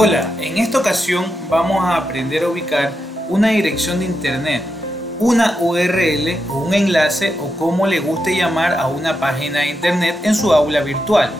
Hola, en esta ocasión vamos a aprender a ubicar una dirección de internet, una URL o un enlace o como le guste llamar a una página de internet en su aula virtual.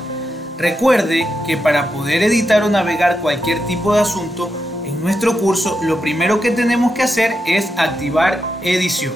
Recuerde que para poder editar o navegar cualquier tipo de asunto en nuestro curso lo primero que tenemos que hacer es activar edición.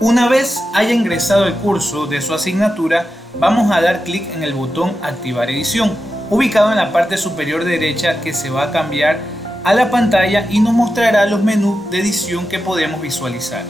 Una vez haya ingresado el curso de su asignatura, vamos a dar clic en el botón activar edición ubicado en la parte superior derecha que se va a cambiar a la pantalla y nos mostrará los menús de edición que podemos visualizar.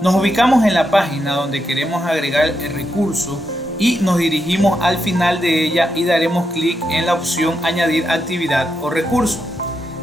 Nos ubicamos en la página donde queremos agregar el recurso y nos dirigimos al final de ella y daremos clic en la opción añadir actividad o recurso.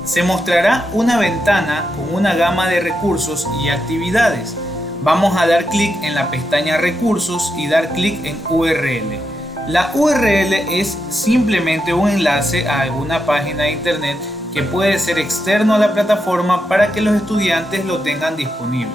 Se mostrará una ventana con una gama de recursos y actividades. Vamos a dar clic en la pestaña recursos y dar clic en URL. La URL es simplemente un enlace a alguna página de internet que puede ser externo a la plataforma para que los estudiantes lo tengan disponible.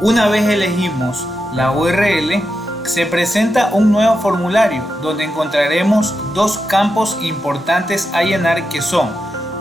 Una vez elegimos la URL, se presenta un nuevo formulario donde encontraremos dos campos importantes a llenar que son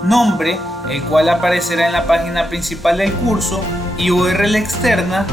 nombre, el cual aparecerá en la página principal del curso, y URL externa,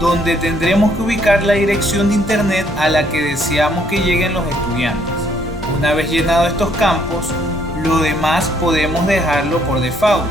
donde tendremos que ubicar la dirección de internet a la que deseamos que lleguen los estudiantes. Una vez llenado estos campos, lo demás podemos dejarlo por default.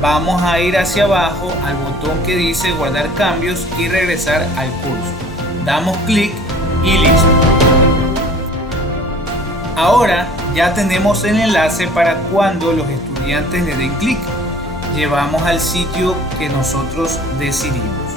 Vamos a ir hacia abajo al botón que dice guardar cambios y regresar al curso. Damos clic y listo. Ahora ya tenemos el enlace para cuando los estudiantes le den clic. Llevamos al sitio que nosotros decidimos.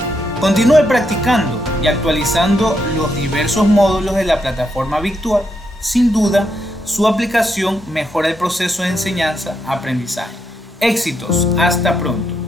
Continúe practicando y actualizando los diversos módulos de la plataforma virtual. Sin duda, su aplicación mejora el proceso de enseñanza-aprendizaje. Éxitos, hasta pronto.